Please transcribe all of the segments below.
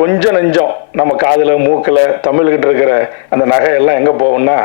கொஞ்சம் நெஞ்சம். நம்ம காதில் மூக்கில் தமிழ்கிட்ட இருக்கிற அந்த நகை எல்லாம் எங்கே போகும்னா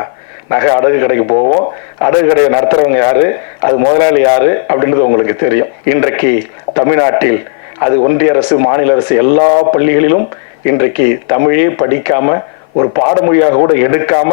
நகை அடகு கடைக்கு போவோம். அடகு கடையை நடத்துறவங்க யாரு? அது முதலாளி யாரு? அப்படின்றது உங்களுக்கு தெரியும். இன்றைக்கு தமிழ்நாட்டில் அது ஒன்றிய அரசு மாநில அரசு எல்லா பள்ளிகளிலும் இன்றைக்கு தமிழே படிக்காம ஒரு பாடமொழியாக கூட எடுக்காம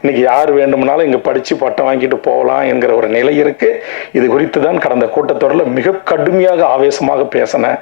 இன்னைக்கு யார் வேண்டுமானாலும் இங்கே படித்து பட்டம் வாங்கிட்டு போகலாம் என்கிற ஒரு நிலை இருக்கு. இது குறித்து தான் கடந்த கூட்டத்தொடரில் மிக கடுமையாக ஆவேசமாக பேசினேன்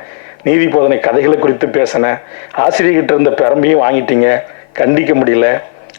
நீதி போதனை கதைகளை குறித்து பேசினேன் ஆசிரியர்கிட்ட இருந்த பெரம்பையும் வாங்கிட்டீங்க கண்டிக்க முடியல.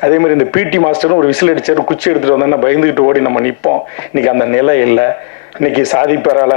அதே மாதிரி இந்த பிடி மாஸ்டரும் ஒரு விசில் அடிச்சாரு குச்சி எடுத்துட்டு வந்தா பயந்துகிட்டு ஓடி நம்ம நிற்போம் இன்னைக்கு அந்த நிலை இல்லை. இன்னைக்கு சாதி பெறால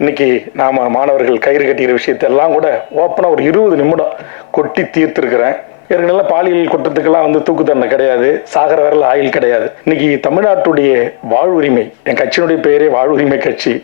இன்னைக்கு நாம மாணவர்கள் கயிறு கட்டிக்கிற விஷயத்தெல்லாம் கூட ஓப்பனாக ஒரு இருபது நிமிடம் கொட்டி தீர்த்திருக்கிறேன். ஏற்கனவே பாலியல் குற்றத்துக்கெல்லாம் வந்து தூக்கு தண்டனை கிடையாது. சாகர வரல ஆயுள் கிடையாது. இன்னைக்கு தமிழ்நாட்டுடைய வாழ்வுரிமை என் கட்சியினுடைய பெயரே வாழ்வுரிமை கட்சி.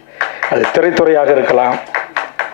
அது திரைத்துறையாக இருக்கலாம்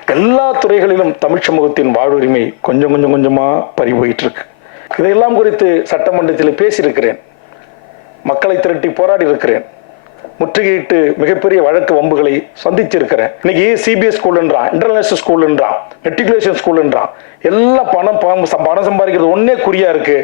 எல்லா துறைகளிலும் தமிழ் சமூகத்தின் வாழ்வுரிமை கொஞ்சம் கொஞ்சம் கொஞ்சமாக பறி போயிட்டுருக்கு. இதையெல்லாம் குறித்து சட்டமன்றத்தில் பேசியிருக்கிறேன். மக்களை திரட்டி போராடி இருக்கிறேன். முற்றுகையிட்டு மிகப்பெரிய வழக்கு வம்புகளை சந்திச்சிருக்கிறேன் இன்னைக்கு சிபிஎஸ் ஸ்கூல்ன்றான் இன்டர்நேஷனல் ஸ்கூல்ன்றான் மெட்ரிகுலேஷன் ஸ்கூல்ன்றான் எல்லாம் பணம் பணம் பணம் சம்பாதிக்கிறது ஒன்னே குறியா இருக்கு.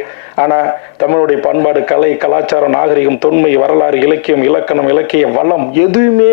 ஆனா தமிழுடைய பண்பாடு கலை கலாச்சாரம் நாகரிகம் தொன்மை வரலாறு இலக்கியம் இலக்கணம் இலக்கிய வளம் எதுவுமே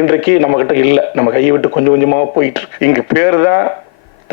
இன்றைக்கு நம்ம கிட்ட இல்லை. நம்ம கையை விட்டு கொஞ்சம் கொஞ்சமாக போயிட்டு இருக்கு. இங்கு பேர் தான்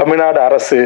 தமிழ்நாடு அரசு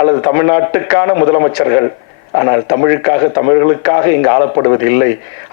அல்லது தமிழ்நாட்டுக்கான முதலமைச்சர்கள். ஆனால் தமிழுக்காக தமிழர்களுக்காக இங்கு ஆளப்படுவது இல்லை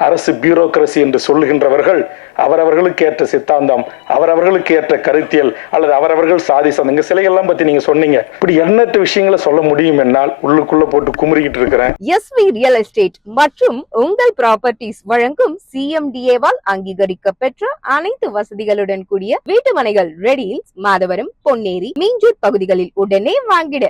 அரசு பியூரோக்ரசி என்று சொல்லுகின்றவர்கள் அவரவர்களுக்கு ஏற்ற சித்தாந்தம் அவரவர்களுக்கு ஏற்ற கருத்தியல் அல்லது அவரவர்கள் சாதி சந்தங்க சிலைகள்லாம் பத்தி நீங்க சொன்னீங்க. இப்படி எண்ணற்ற விஷயங்களை சொல்ல முடியும் என்னால். உள்ளுக்குள்ள போட்டு குமுறிக்கிட்டு இருக்கிறேன். எஸ்வி ரியல் எஸ்டேட் மற்றும் உங்கள் ப்ராப்பர்ட்டிஸ் வழங்கும் சிஎம்டிஏவால் அங்கீகரிக்க பெற்ற அனைத்து வசதிகளுடன் கூடிய வீட்டுமனைகள் ரெடியில் மாதவரம் பொன்னேரி மீஞ்சூர் பகுதிகளில் உடனே வாங்கிட.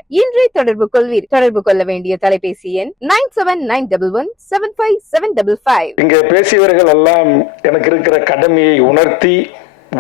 இன்றே தொடர்பு கொள்வீர். தொடர்பு கொள்ள வேண்டிய தொலைபேசி எண் nine seven nine double one seven five seven double five இங்க பேசியவர்கள் எல்லாம் எனக்கு இருக்கிற கடமையை உணர்த்தி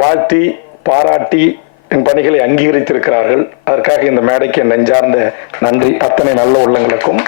வாழ்த்தி பாராட்டி என் பணிகளை அங்கீகரித்திருக்கிறார்கள். அதற்காக இந்த மேடைக்கு என் நெஞ்சார்ந்த நன்றி. அத்தனை நல்ல உள்ளங்களுக்கும்.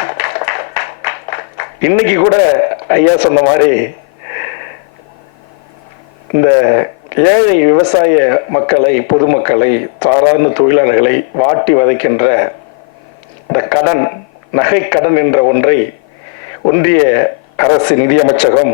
இன்னைக்கு கூட ஐயா சொன்ன மாதிரி இந்த ஏழை விவசாய மக்களை பொதுமக்களை சாதாரண தொழிலாளர்களை வாட்டி வதைக்கின்ற இந்த கடன் நகை கடன் என்ற ஒன்றை ஒன்றிய அரசு நிதியமைச்சகம்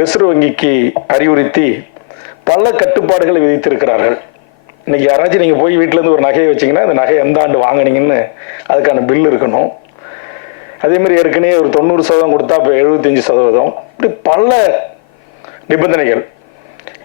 ரிசர்வ் வங்கிக்கு அறிவுறுத்தி பல கட்டுப்பாடுகளை விதித்திருக்கிறார்கள். இன்னைக்கு யாராச்சும் நீங்கள் போய் வீட்டிலேருந்து ஒரு நகையை வச்சீங்கன்னா அந்த நகை எந்த ஆண்டு வாங்குனீங்கன்னு அதுக்கான பில் இருக்கணும். அதேமாதிரி ஏற்கனவே ஒரு தொண்ணூறு சதவீதம் கொடுத்தா இப்போ எழுபத்தஞ்சு சதவீதம். இப்படி பல நிபந்தனைகள்.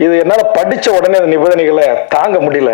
இது என்னால் படித்த உடனே அந்த நிபந்தனைகளை தாங்க முடியல.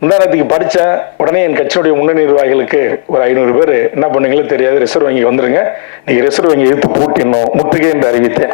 முந்தானத்துக்கு படித்தேன் உடனே என் கட்சியுடைய முன்னணி நிர்வாகிகளுக்கு ஒரு ஐநூறு பேர் என்ன பண்ணுங்களோ தெரியாது. ரிசர்வ் வங்கி வந்துருங்க. நீங்கள் ரிசர்வ் வங்கி எடுத்து பூட்டிடணும். முற்றுகை என்று அறிவித்தேன்.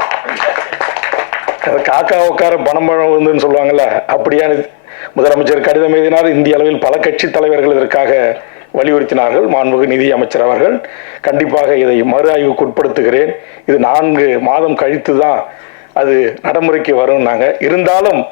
அது காக்கா உட்கார பணம் பழம் வந்துன்னு சொல்லுவாங்கல்ல அப்படியான முதலமைச்சர் கடிதம் எழுதினார். இந்திய அளவில் பல கட்சி தலைவர்கள் இதற்காக வலியுறுத்தினார்கள். மாண்புகு நிதி அமைச்சர் அவர்கள் கண்டிப்பாக இதை மறு ஆய்வுக்கு உட்படுத்துகிறேன். இது நான்கு மாதம் கழித்து தான் அது நடைமுறைக்கு வரும்னாங்க. இருந்தாலும்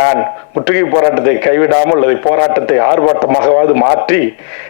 நான் முற்றுகை போராட்டத்தை கைவிடாமல் அதை போராட்டத்தை ஆர்ப்பாட்டமாகவாது மாற்றி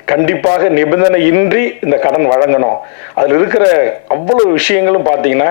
கண்டிப்பாக நிபந்தனையின்றி இந்த கடன் வழங்கணும். அதில் இருக்கிற அவ்வளவு விஷயங்களும் பார்த்தீங்கன்னா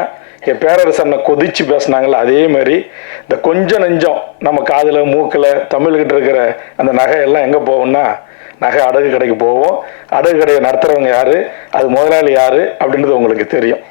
என் பேரரசனை கொதிச்சு பேசினாங்களே அதே மாதிரி இந்த கொஞ்சம் நெஞ்சம் நம்ம காதில் மூக்கில் தமிழ்கிட்ட இருக்கிற அந்த நகை எல்லாம் எங்கே போகும்னா நகை அடகு கடைக்கு போவோம். அடகு கடையை நடத்துகிறவங்க யார்? அது முதலாளி யார்? அப்படின்றது உங்களுக்கு தெரியும்.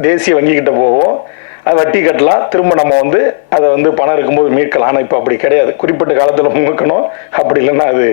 தேசிய வங்கிக்கிட்ட போவோம். அது வட்டி கட்டலாம். திரும்ப நம்ம வந்து அதை வந்து பணம் இருக்கும்போது மீட்கலாம். ஆனால் இப்போ அப்படி கிடையாது. குறிப்பிட்ட காலத்தில் முழுக்கணும். அப்படி இல்லைன்னா அது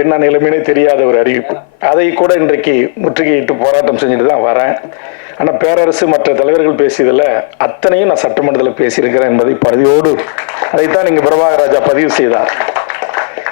என்ன நிலைமைனே தெரியாத ஒரு அறிவிப்பு. அதை கூட இன்றைக்கு முற்றுகையிட்டு போராட்டம் செஞ்சுட்டு தான் வரேன். ஆனால் பேரரசு மற்ற தலைவர்கள் பேசியதில் அத்தனையும் நான் சட்டமன்றத்தில் பேசியிருக்கிறேன் என்பதை பதிவோடு அதைத்தான் நீங்கள் பிரபாகராஜா பதிவு செய்தார்.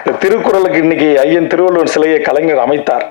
இந்த திருக்குறளுக்கு இன்னைக்கு ஐயன் திருவள்ளுவர் சிலையை கலைஞர் அமைத்தார்.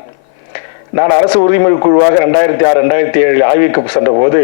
நான் அரசு உறுதிமொழி குழுவாக ரெண்டாயிரத்தி ஆறு ரெண்டாயிரத்தி ஏழு ஆய்வுக்கு சென்ற போது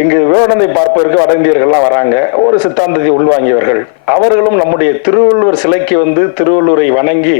இங்கு விவேகானந்தை பார்ப்பதற்கு வட இந்தியர்கள்லாம் வராங்க. ஒரு சித்தாந்தத்தை உள்வாங்கியவர்கள். அவர்களும் நம்முடைய திருவள்ளுவர் சிலைக்கு வந்து திருவள்ளுவரை வணங்கி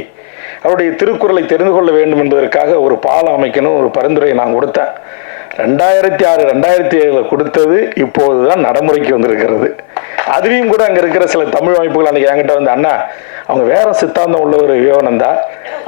அவருடைய திருக்குறளை தெரிந்து கொள்ள வேண்டும் என்பதற்காக ஒரு பாலம் அமைக்கணும் ஒரு பரிந்துரையை நான் கொடுத்தேன். ரெண்டாயிரத்தி ஆறு ரெண்டாயிரத்தி ஏழில் கொடுத்தது இப்போது தான் நடைமுறைக்கு வந்திருக்கிறது. அதுலேயும் கூட அங்கே இருக்கிற சில தமிழ் அமைப்புகள் அன்றைக்கி என்கிட்ட வந்து அண்ணா அவங்க வேற சித்தாந்தம் உள்ள ஒரு விவேகானந்தா.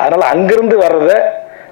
அதனால் அங்கிருந்து வர்றதை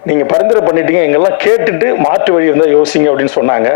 நீங்கள் பரிந்துரை பண்ணிட்டீங்க. எங்கெல்லாம் கேட்டுட்டு மாற்று வழி இருந்தால் யோசிங்க அப்படின்னு சொன்னாங்க.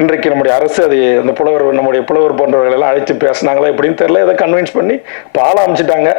இன்றைக்கு நம்முடைய அரசு அதை அந்த புலவர் நம்முடைய புலவர் போன்றவர்கள் எல்லாம் அழைத்து பேசினாங்களா எப்படின்னு தெரியல. இதை கன்வின்ஸ் பண்ணி பாலம் அமைச்சிட்டாங்க.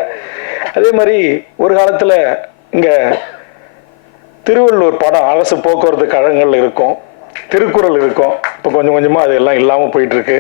அதே மாதிரி ஒரு காலத்தில் இங்கே திருவள்ளூர் படம் அரசு போக்குவரத்து கழகங்கள் இருக்கும். திருக்குறள் இருக்கும். இப்போ கொஞ்சம் கொஞ்சமாக அதெல்லாம் இல்லாமல் போயிட்டுருக்கு.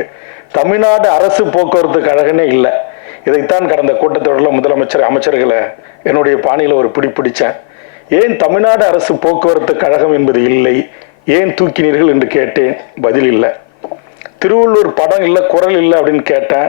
தமிழ்நாடு அரசு போக்குவரத்து கழகமே இல்லை. இதைத்தான் கடந்த கூட்டத்தொடரில் முதலமைச்சர் அமைச்சர்களை என்னுடைய பாணியில் ஒரு பிடிப்பிடித்தேன் ஏன் தமிழ்நாடு அரசு போக்குவரத்து கழகம் என்பது இல்லை? ஏன் தூக்கினீர்கள் என்று கேட்டேன். பதில் இல்லை. திருவள்ளூர் படம் இல்லை குரல் இல்லை அப்படின்னு கேட்டேன்.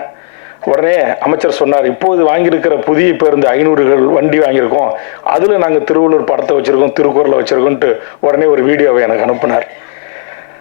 உடனே அமைச்சர் சொன்னார் இப்போது வாங்கியிருக்கிற புதிய பேருந்து ஐநூறுகள் வண்டி வாங்கியிருக்கோம். அதில் நாங்கள் திருவள்ளூர் படத்தை வச்சுருக்கோம் திருக்குறளை வச்சுருக்கோன்ட்டு உடனே ஒரு வீடியோவை எனக்கு அனுப்பினார்.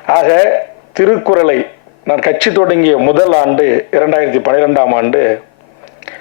ஆக திருக்குறளை நான் கட்சி தொடங்கிய முதல் ஆண்டு இரண்டாயிரத்தி பன்னிரெண்டாம் ஆண்டு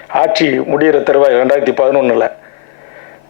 ஆட்சி முடிகிற தருவாய் ரெண்டாயிரத்தி பதினொன்றில்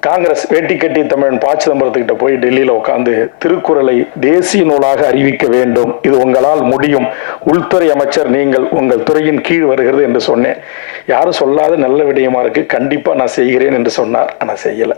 காங்கிரஸ் வேட்டி கட்டி தமிழன் ப சிதம்பரத்துக்கிட்ட போய் டெல்லியில் உட்காந்து திருக்குறளை தேசிய நூலாக அறிவிக்க வேண்டும். இது உங்களால் முடியும். உள்துறை அமைச்சர் நீங்கள் உங்கள் துறையின் கீழ் வருகிறது என்று சொன்னேன். யாரும் சொல்லாத நல்ல விடயமா இருக்கு. கண்டிப்பாக நான் செய்கிறேன் என்று சொன்னார். ஆனால் செய்யலை.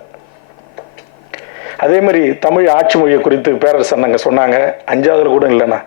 அதே மாதிரி தமிழ் ஆட்சி மொழியை குறித்து பேரரசர் நாங்கள் சொன்னாங்க. அஞ்சாவதுல கூட இல்லைண்ணா.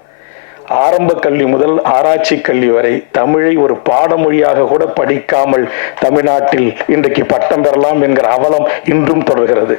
ஆரம்ப கல்வி முதல் ஆராய்ச்சி கல்வி வரை தமிழை ஒரு பாடமொழியாக கூட படிக்காமல் தமிழ்நாட்டில் இன்றைக்கு பட்டம் பெறலாம் என்கிற அவலம் இன்றும் தொடர்கிறது.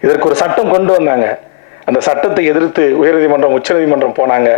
இதற்கு ஒரு சட்டம் கொண்டு வந்தாங்க. அந்த சட்டத்தை எதிர்த்து உயர்நீதிமன்றம் உச்சநீதிமன்றம் போனாங்க.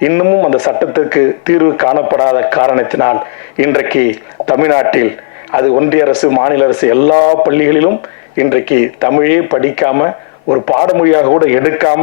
இன்னமும் அந்த சட்டத்திற்கு தீர்வு காணப்படாத காரணத்தினால் இன்றைக்கு தமிழ்நாட்டில் அது ஒன்றிய அரசு மாநில அரசு எல்லா பள்ளிகளிலும் இன்றைக்கு தமிழே படிக்காம ஒரு பாடமொழியாக கூட எடுக்காம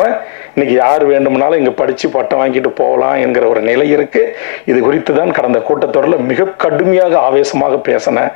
இன்னைக்கு யார் வேண்டுமானாலும் இங்க படிச்சு பட்டம் வாங்கிட்டு போகலாம் என்கிற ஒரு நிலை இருக்கு. இது குறித்து தான் கடந்த கூட்டத்தொடரில் மிக கடுமையாக ஆவேசமாக பேசினேன்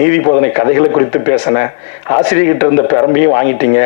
நீதி போதனை கதைகளை குறித்து பேசினேன் ஆசிரியர்கிட்ட இருந்த பெரம்பையும் வாங்கிட்டீங்க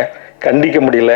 கண்டிக்க முடியல.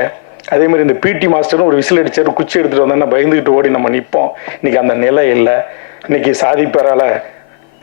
அதே மாதிரி இந்த பிடி மாஸ்டரும் ஒரு விசில் அடிச்சாரு குச்சி எடுத்துட்டு வந்தா பயந்துகிட்டு ஓடி நம்ம நிற்போம். இன்னைக்கு அந்த நிலை இல்லை. இன்னைக்கு சாதி பெறால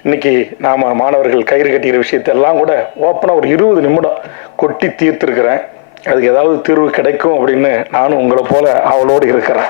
இன்னைக்கு நாம மாணவர்கள் கயிறு கட்டிக்கிற விஷயத்தெல்லாம் கூட ஓப்பனாக ஒரு இருபது நிமிடம் கொட்டி தீர்த்துருக்குறேன். அதுக்கு ஏதாவது தீர்வு கிடைக்கும் அப்படின்னு நானும் உங்களை போல அவளோடு இருக்கிறேன்.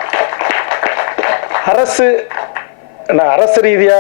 அரசு நான் அரசு ரீதியா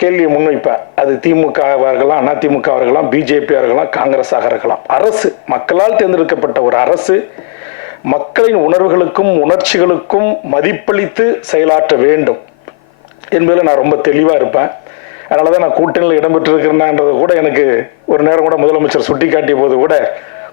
கேள்வியை முன்வைப்பேன். அது திமுகவாக இருக்கலாம் அதிமுக இருக்கலாம் பிஜேபி இருக்கலாம் காங்கிரஸாக இருக்கலாம் அரசு மக்களால் தேர்ந்தெடுக்கப்பட்ட ஒரு அரசு மக்களின் உணர்வுகளுக்கும் உணர்ச்சிகளுக்கும் மதிப்பளித்து செயலாற்ற வேண்டும் என்பதில் நான் ரொம்ப தெளிவாக இருப்பேன். அதனால தான் நான் கூட்டணியில் இடம்பெற்றிருக்கிறேன்ன்றது கூட எனக்கு ஒரு நேரம் கூட முதலமைச்சர் சுட்டிக்காட்டிய போது கூட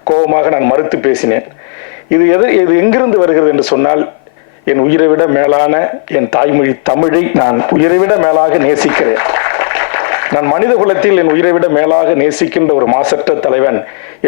கோபமாக நான் மறுத்து பேசினேன். இது எது இது எங்கிருந்து வருகிறது என்று சொன்னால் என் உயிரை விட மேலான என் தாய்மொழி தமிழை நான் உயிரை விட மேலாக நேசிக்கிறேன். நான் மனித குலத்தில் என் உயிரை விட மேலாக நேசிக்கின்ற ஒரு மாசற்ற தலைவன்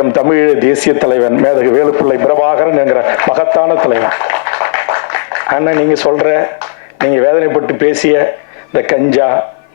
எம் தமிழீழ தேசிய தலைவன் மேதகு வேலுப்பிள்ளை பிரபாகரன் என்கிற மகத்தான தலைவன். அண்ணன் நீங்க சொல்ற நீங்க வேதனைப்பட்டு பேசிய இந்த கஞ்சா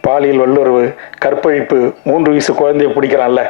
பாலியல் வல்லுறவு கற்பழிப்பு மூன்று வயசு குழந்தைய பிடிக்கிறான்ல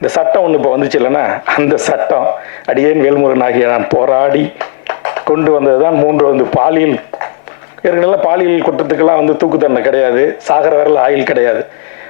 இந்த சட்டம் ஒன்று இப்போ வந்துச்சு இல்லைன்னா அந்த சட்டம் அடியேன் வேல்முருகன் ஆகிய நான் போராடி கொண்டு வந்தது தான் மூன்று வந்து பாலியல். ஏற்கனவே பாலியல் குற்றத்துக்கெல்லாம் வந்து தூக்கு தண்டனை கிடையாது சாகர வரல ஆயுள் கிடையாது.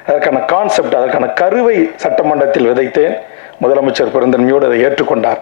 அதற்கான கான்செப்ட் அதற்கான கருவை சட்டமன்றத்தில் விதைத்தேன். முதலமைச்சர் பெருந்தன்மையோடு அதை ஏற்றுக்கொண்டார்.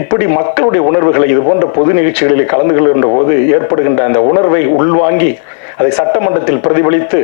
இப்படி மக்களுடைய உணர்வுகளை இது போன்ற பொது நிகழ்ச்சிகளில் கலந்து கொள்கின்ற போது ஏற்படுகின்ற அந்த உணர்வை உள்வாங்கி அதை சட்டமன்றத்தில் பிரதிபலித்து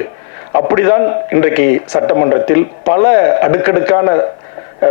அப்படிதான் இன்றைக்கு சட்டமன்றத்தில் பல அடுக்கடுக்கான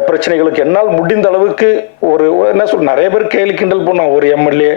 பிரச்சனைகளுக்கு என்னால் முடிந்த அளவுக்கு ஒரு என்ன சொல் நிறைய பேர் கேலி கிண்டல் பண்ணோம் ஒரு எம்எல்ஏ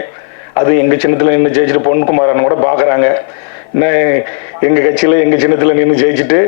அது எங்க சின்னத்துல நின்று ஜெயிச்சுட்டு பொன்குமாரன் கூட பாக்குறாங்க. என்ன எங்க கட்சியில எங்க சின்னத்துல நின்று ஜெயிச்சுட்டு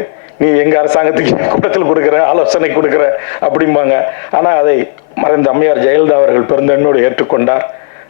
நீ எங்க அரசாங்கத்துக்கு கூட்டத்தில் கொடுக்குற ஆலோசனை கொடுக்குற அப்படிம்பாங்க. ஆனா அதை மறைந்த அம்மையார் ஜெயலலிதா அவர்கள் பெருந்தன்மையோடு ஏற்றுக்கொண்டார்.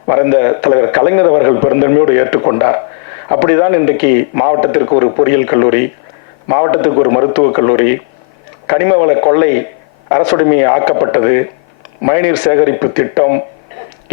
மறைந்த தலைவர் கலைஞர் அவர்கள் பெருந்தன்மையோடு ஏற்றுக்கொண்டார். அப்படிதான் இன்றைக்கு மாவட்டத்திற்கு ஒரு பொறியியல் கல்லூரி மாவட்டத்துக்கு ஒரு மருத்துவக் கல்லூரி கனிம வள கொள்ளை அரசுடைமை ஆக்கப்பட்டது. மழைநீர் சேகரிப்பு திட்டம்.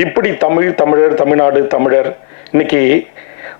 இப்படி தமிழ் தமிழர் தமிழ்நாடு தமிழர். இன்னைக்கு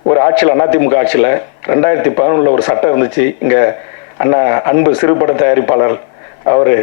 ஒரு ஆட்சியில் அதிமுக ஆட்சியில் ரெண்டாயிரத்தி பதினொன்றில் ஒரு சட்டம் இருந்துச்சு. இங்கே அண்ணா அன்பு சிறுபட தயாரிப்பாளர் அவர்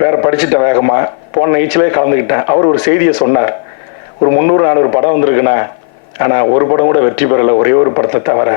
பேரை படிச்சுட்டேன் வேகமாக போன நிகழ்ச்சியிலே கலந்துக்கிட்டேன் அவர் ஒரு செய்தியை சொன்னார். ஒரு முந்நூறு நானூறு படம் வந்திருக்குண்ணா. ஆனால் ஒரு படம் கூட வெற்றி பெறலை. ஒரே ஒரு படத்தை தவிர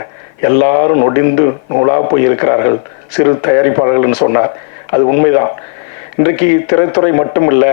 எல்லாரும் நொடிந்து நூலாக போய் இருக்கிறார்கள் சிறு தயாரிப்பாளர்கள்னு சொன்னார். அது உண்மைதான். இன்றைக்கு திரைத்துறை மட்டும் இல்லை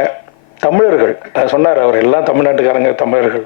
தமிழர்கள் சொன்னார் அவர் எல்லாம் தமிழ்நாட்டுக்காரங்க தமிழர்கள்.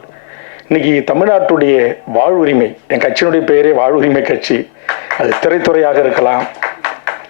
இன்னைக்கு தமிழ்நாட்டுடைய வாழ்வுரிமை என் கட்சியினுடைய பெயரே வாழ்வுரிமை கட்சி. அது திரைத்துறையாக இருக்கலாம்.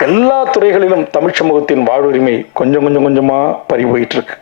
எல்லா துறைகளிலும் தமிழ் சமூகத்தின் வாழ்வுரிமை கொஞ்சம் கொஞ்சம் கொஞ்சமாக பறி போயிட்டுருக்கு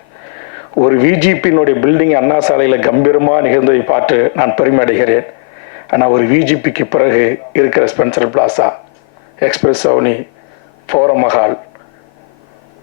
ஒரு விஜிபியினுடைய பில்டிங் அண்ணா சாலையில் கம்பீரமாக நிகழ்ந்ததை பார்த்து நான் பெருமை அடைகிறேன். ஆனால் ஒரு விஜிபிக்கு பிறகு இருக்கிற Spencer Plaza Express Avenue Forum Mall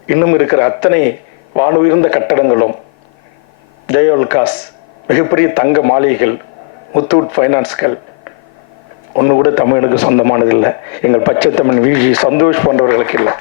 இன்னும் இருக்கிற அத்தனை வானுயர்ந்த கட்டடங்களும் ஜெயோல்காஸ் மிகப்பெரிய தங்க மாளிகைகள் முத்தூட் ஃபைனான்ஸ்கள் ஒன்று கூட தமிழனுக்கு சொந்தமானதில்லை. எங்கள் பச்சை தமிழ் விஜி சந்தோஷ் போன்றவர்களுக்கு இல்லை.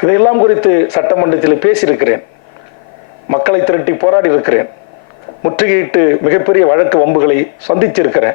இதையெல்லாம் குறித்து சட்டமன்றத்தில் பேசியிருக்கிறேன். மக்களை திரட்டி போராடி இருக்கிறேன். முற்றுகையிட்டு மிகப்பெரிய வழக்கு வம்புகளை சந்திச்சிருக்கிறேன்.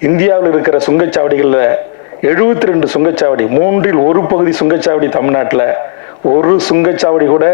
இந்தியாவில் இருக்கிற சுங்கச்சாவடிகளில் எழுபத்தி ரெண்டு சுங்கச்சாவடி மூன்றில் ஒரு பகுதி சுங்கச்சாவடி தமிழ்நாட்டில் ஒரு சுங்கச்சாவடி கூட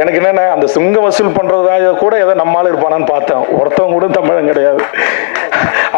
எனக்கு என்னென்ன அந்த சுங்க வசூல் பண்ணுறதாக கூட ஏதோ நம்மால் இருப்பானான்னு பார்த்தேன். ஒருத்தவங்க கூட தமிழன் கிடையாது.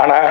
ஆனால்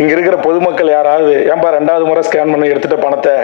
இங்கே இருக்கிற பொதுமக்கள் யாராவது ஏன்பா ரெண்டாவது முறை ஸ்கேன் பண்ணி எடுத்துகிட்ட பணத்தை?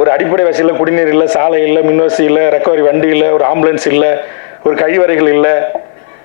ஒரு அடிப்படை வசதியில் குடிநீர் இல்லை சாலை இல்லை மின்வசதி இல்லை ரெக்கவரி வண்டி இல்லை ஒரு ஆம்புலன்ஸ் இல்லை ஒரு கழிவறைகள் இல்லை.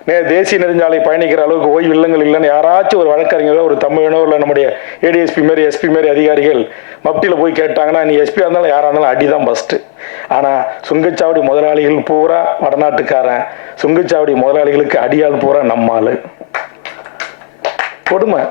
தேசிய நெடுஞ்சாலை பயணிக்கிற அளவுக்கு ஓய்வு இல்லங்கள் இல்லைன்னு யாராச்சும் ஒரு வழக்கறிஞரோ ஒரு தமிழனோ இல்லை நம்முடைய ஏடிஎஸ்பி மாரி எஸ்பி மாரி அதிகாரிகள் மப்டியில் போய் கேட்டாங்கன்னா நீ எஸ்பி இருந்தாலும் யாராக இருந்தாலும் அடி தான் ஃபஸ்ட்டு ஆனால் சுங்கச்சாவடி முதலாளிகள் பூரா வடநாட்டுக்காரன். சுங்கச்சாவடி முதலாளிகளுக்கு அடியால் பூரா நம்மாள். கொடுமை.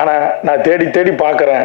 ஆனால் நான் தேடி தேடி பார்க்குறேன்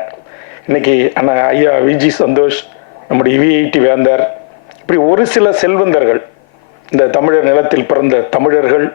இன்னைக்கு அண்ணா ஐயா விஜி சந்தோஷ் நம்முடைய விஐடி வேந்தர். இப்படி ஒரு சில செல்வந்தர்கள் இந்த தமிழர் நிலத்தில் பிறந்த தமிழர்கள்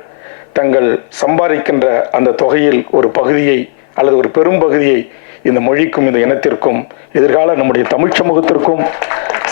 தங்கள் சம்பாதிக்கின்ற அந்த தொகையில் ஒரு பகுதியை அல்லது ஒரு பெரும் பகுதியை இந்த மொழிக்கும் இந்த இனத்திற்கும் எதிர்கால நம்முடைய தமிழ் சமூகத்திற்கும்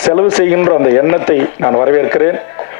செலவு செய்கின்ற அந்த எண்ணத்தை நான் வரவேற்கிறேன்.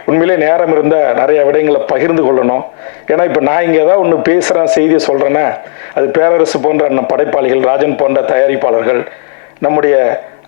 உண்மையிலே நேரம் இருந்த நிறைய விடயங்களை பகிர்ந்து கொள்ளணும். ஏன்னா இப்போ நான் இங்கே ஏதாவது ஒன்று பேசுகிறேன் செய்தியை சொல்கிறேன்னா அது பேரரசு போன்ற நம் படைப்பாளிகள் ராஜன் போன்ற தயாரிப்பாளர்கள் நம்முடைய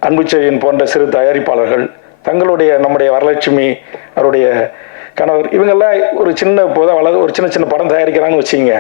அன்புச்செழியன் போன்ற சிறு தயாரிப்பாளர்கள் தங்களுடைய நம்முடைய வரலட்சுமி அவருடைய கணவர் இவங்கெல்லாம் ஒரு சின்ன போதை வள ஒரு சின்ன சின்ன படம் தயாரிக்கிறாங்கன்னு வச்சுங்க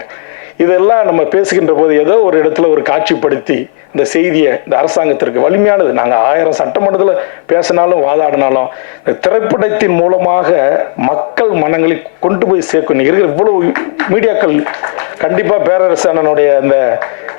இதெல்லாம் நம்ம பேசுகின்ற போது ஏதோ ஒரு இடத்துல ஒரு காட்சிப்படுத்தி இந்த செய்தியை இந்த அரசாங்கத்திற்கு வலிமையானது. நாங்கள் ஆயிரம் சட்டமன்றத்தில் பேசினாலும் வாதாடினாலும் இந்த திரைப்படத்தின் மூலமாக மக்கள் மனங்களை கொண்டு போய் சேர்க்கும் இருக்கிற இவ்வளவு மீடியாக்கள் கண்டிப்பாக பேரரசு அண்ணனுடைய அந்த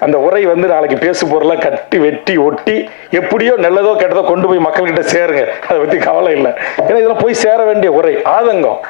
அந்த உரை வந்து நாளைக்கு பேசு பொருளாக கட்டி வெட்டி ஒட்டி எப்படியோ நல்லதோ கெட்டதோ கொண்டு போய் மக்கள்கிட்ட சேருங்க. அதை பற்றி கவலை இல்லை. ஏன்னா இதெல்லாம் போய் சேர வேண்டிய உரை. ஆதங்கம்.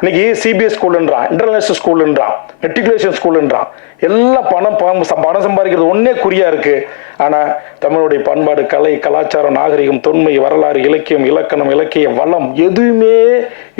இன்னைக்கு சிபிஎஸ் ஸ்கூலுன்றான் இன்டர்நேஷனல் ஸ்கூலுன்றான் மெட்ரிகுலேஷன் ஸ்கூலுன்றான். எல்லாம் பணம் பணம் பணம் சம்பாதிக்கிறது ஒன்னே குறியா இருக்கு. ஆனா தமிழுடைய பண்பாடு கலை கலாச்சாரம் நாகரிகம் தொன்மை வரலாறு இலக்கியம் இலக்கணம் இலக்கிய வளம் எதுவுமே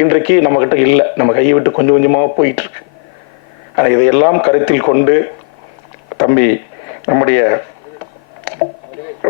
இன்றைக்கு நம்ம கிட்ட இல்லை. நம்ம கையை விட்டு கொஞ்சம் கொஞ்சமாக போயிட்டு இருக்கு. இதையெல்லாம் கருத்தில் கொண்டு தம்பி நம்முடைய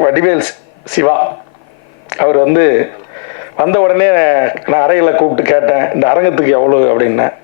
வடிவேல் சிவா. அவர் வந்து வந்த உடனே நான் அறையில் கூப்பிட்டு கேட்டேன் இந்த அரங்கத்துக்கு எவ்வளோ அப்படின்னேன்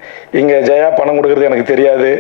இங்கே ஜெயா பணம் கொடுக்கறது எனக்கு தெரியாது.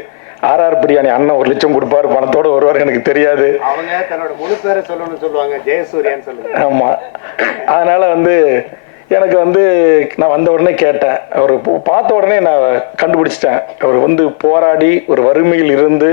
ஆர்ஆர் பிரியாணி அண்ணன் ஒரு லட்சம் கொடுப்பாரு பணத்தோட வருவார் எனக்கு தெரியாது. அவங்க தன்னோட முழு பேரை சொல்லணும்னு சொல்லுவாங்க ஜெயசூர்யான்னு சொல்லுவாங்க ஆமாம் அதனால வந்து எனக்கு வந்து நான் வந்த உடனே கேட்டேன். அவர் பார்த்த உடனே நான் கண்டுபிடிச்சிட்டேன். அவர் வந்து போராடி ஒரு வறுமையில் இருந்து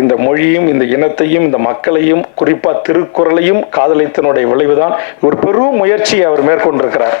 இந்த மொழியும் இந்த இனத்தையும் இந்த மக்களையும் குறிப்பா திருக்குறளையும் காதலித்தனுடைய விளைவுதான். ஒரு பெரும் முயற்சியை அவர் மேற்கொண்டிருக்கிறார்.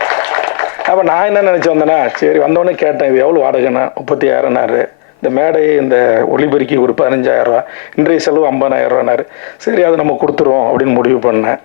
அப்ப நான் என்ன நினைச்சு வந்தேன்னா சரி வந்தோடனே கேட்டேன் இது எவ்வளவு வாடகைண்ணா முப்பத்தி ஆயிரம்னாரு இந்த மேடை இந்த ஒளிபெருக்கி ஒரு பதினஞ்சாயிரம் ரூபா இன்றைய செலவு ஐம்பதாயிரம் ரூபானாரு சரி அதை நம்ம கொடுத்துருவோம் அப்படின்னு முடிவு பண்ணேன்.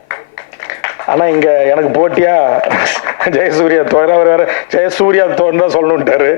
ஆனா இங்க எனக்கு போட்டியா? ஜெயசூர்யா தோற அவர் வேற ஜெயசூர்யா தோன்னு தான் சொல்லணுன்ட்டாரு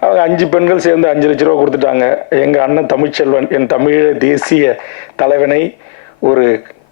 அவங்க அஞ்சு பெண்கள் சேர்ந்து அஞ்சு லட்ச ரூபா கொடுத்துட்டாங்க. எங்க அண்ணன் தமிழ்ச்செல்வன் என் தமிழ தேசிய தலைவனை ஒரு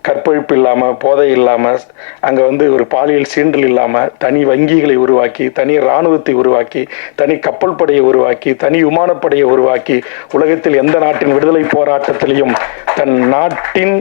கற்பழிப்பு இல்லாமல் போதை இல்லாமல் அங்கே வந்து ஒரு பாலியல் சீண்டல் இல்லாமல் தனி வங்கிகளை உருவாக்கி தனி இராணுவத்தை உருவாக்கி தனி கப்பல் படையை உருவாக்கி தனி விமானப்படையை உருவாக்கி உலகத்தில் எந்த நாட்டின் விடுதலை போராட்டத்திலையும் தன் நாட்டின்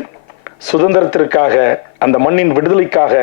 சுதந்திரத்திற்காக அந்த மண்ணின் விடுதலைக்காக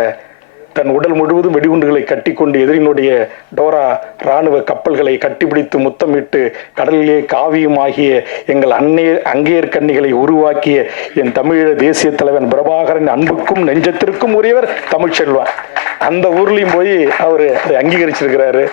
தன் உடல் முழுவதும் வெடிகுண்டுகளை கட்டிக்கொண்டு எதிரினுடைய டோரா ராணுவ கப்பல்களை கட்டிப்பிடித்து முத்தமிட்டு கடலிலே காவியமாகிய எங்கள் அன்னைய அங்கேயர் கன்னிகளை உருவாக்கிய என் தமிழீழ தேசிய தலைவன் பிரபாகரன் அன்புக்கும் நெஞ்சத்திற்கும் உரியவர் தமிழ்ச்செல்வன். அந்த ஊர்லேயும் போய் அவர் அதை அங்கீகரிச்சிருக்கிறாரு.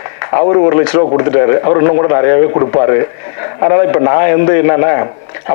அவர் ஒரு லட்ச ரூபா கொடுத்துட்டாரு. அவர் இன்னும் கூட நிறையாவே கொடுப்பாரு. அதனால் இப்போ நான் வந்து என்னென்னா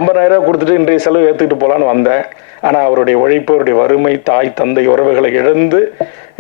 ஐம்பதாயிரம் ரூபா கொடுத்துட்டு இன்றைய செலவு ஏற்றுக்கிட்டு போகலான்னு வந்தேன். ஆனால் அவருடைய உழைப்பு அவருடைய வறுமை தாய் தந்தை உறவுகளை இழந்து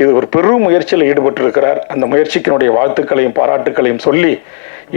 இது ஒரு பெரும் முயற்சியில் ஈடுபட்டிருக்கிறார். அந்த முயற்சிக்கினுடைய வாழ்த்துக்களையும் பாராட்டுக்களையும் சொல்லி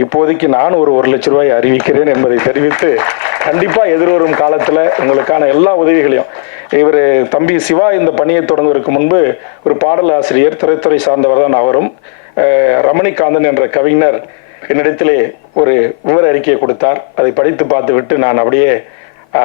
இப்போதைக்கு நான் ஒரு ஒரு லட்ச ரூபாய் அறிவிக்கிறேன் என்பதை தெரிவித்து கண்டிப்பாக எதிர்வரும் காலத்தில் உங்களுக்கான எல்லா உதவிகளையும் இவர் தம்பி சிவா இந்த பணியை தொடங்குவதற்கு முன்பு ஒரு பாடல் ஆசிரியர் திரைத்துறை சார்ந்தவர் தான் அவரும் ரமணிகாந்தன் என்ற கவிஞர் என்னிடத்திலே ஒரு விவர அறிக்கையை கொடுத்தார். அதை படித்து பார்த்து விட்டு நான் அப்படியே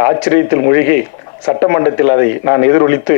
ஆச்சரியத்தில் மூழ்கி சட்டமன்றத்தில் அதை நான் எதிரொலித்து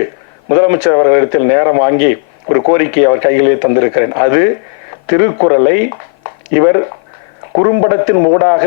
முதலமைச்சர் அவர்களிடத்தில் நேரம் வாங்கி ஒரு கோரிக்கை அவர் கைகளிலே தந்திருக்கிறேன். அது திருக்குறளை இவர் குறும்படத்தின் ஊடாக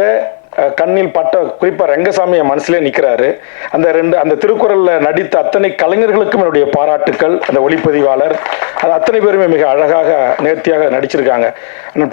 கண்ணில் பட்ட குறிப்பா ரங்கசாமி என் மனசுல நிற்கிறாரு அந்த ரெண்டு அந்த திருக்குறளில் நடித்த அத்தனை கலைஞர்களுக்கும் என்னுடைய பாராட்டுக்கள். அந்த ஒளிப்பதிவாளர் அது அத்தனை பேருமே மிக அழகாக நேர்த்தியாக நடிச்சிருக்காங்க.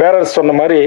பேரரசு சொன்ன மாதிரி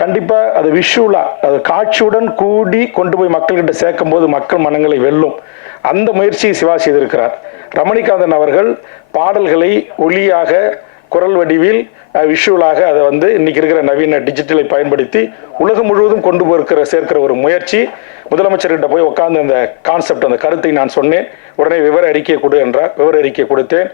கண்டிப்பாக அது விஷுவலா அது காட்சியுடன் கூடி கொண்டு போய் மக்கள்கிட்ட சேர்க்கும் போது மக்கள் மனங்களை வெல்லும். அந்த முயற்சியை சிவா செய்திருக்கிறார். ரமணிகாந்தன் அவர்கள் பாடல்களை ஒளியாக குரல் வடிவில் விஷுவலாக அதை வந்து இன்னைக்கு இருக்கிற நவீன டிஜிட்டலை பயன்படுத்தி உலகம் முழுவதும் கொண்டு போயிருக்கிற சேர்க்கிற ஒரு முயற்சி. முதலமைச்சர்கிட்ட போய் உட்கார்ந்து அந்த கான்செப்ட் அந்த கருத்தை நான் சொன்னேன். உடனே விவர அறிக்கையை கொடு என்றார். விவர அறிக்கையை கொடுத்தேன்.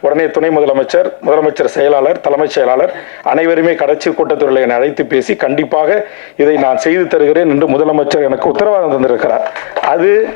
உடனே துணை முதலமைச்சர் முதலமைச்சர் செயலாளர் தலைமைச் செயலாளர் அனைவருமே கடைசி கூட்டத்தில் என்னை அழைத்து பேசி கண்டிப்பாக இதை நான் செய்து தருகிறேன் என்று முதலமைச்சர் எனக்கு உத்தரவாதம் தந்திருக்கிறார். அது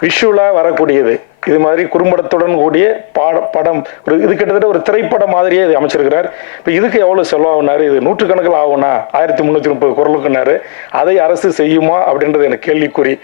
விஷுவலாக வரக்கூடியது. இது மாதிரி குறும்படத்துடன் கூடிய பாட படம். ஒரு இது கிட்டத்தட்ட ஒரு திரைப்படம் மாதிரியே இது அமைச்சிருக்கிறார். இப்போ இதுக்கு எவ்வளோ செலவாகுனாரு இது நூற்றுக்கணக்கில் ஆகும்னா ஆயிரத்தி முந்நூற்றி முப்பது குரலுக்குனாரு. அதை அரசு செய்யுமா அப்படின்றது எனக்கு கேள்விக்குறி.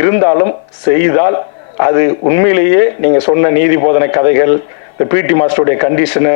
இருந்தாலும் செய்தால் அது உண்மையிலேயே நீங்கள் சொன்ன நீதி போதனை கதைகள் இந்த பிடி மாஸ்டருடைய கண்டிஷனு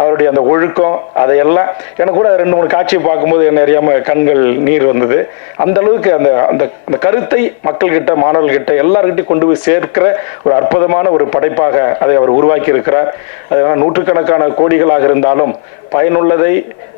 அவருடைய அந்த ஒழுக்கம் அதையெல்லாம் எனக்கு கூட ரெண்டு மூணு காட்சியை பார்க்கும்போது என்ன அறியாமல் கண்கள் நீர் வந்தது. அந்த அளவுக்கு அந்த அந்த அந்த கருத்தை மக்கள்கிட்ட மாணவர்கள்கிட்ட எல்லாருக்கிட்டையும் கொண்டு போய் சேர்க்கிற ஒரு அற்புதமான ஒரு படைப்பாக அதை அவர் உருவாக்கி இருக்கிறார் அதனால் நூற்றுக்கணக்கான கோடிகளாக இருந்தாலும் பயனுள்ளதை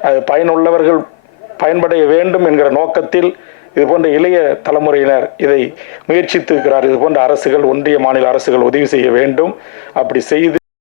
அது பயனுள்ளவர்கள் பயன்படைய வேண்டும் என்கிற நோக்கத்தில் இது போன்ற இளைய தலைமுறையினர் இதை முயற்சித்து இருக்கிறார் இது போன்ற அரசுகள் ஒன்றிய மாநில அரசுகள் உதவி செய்ய வேண்டும். அப்படி செய்து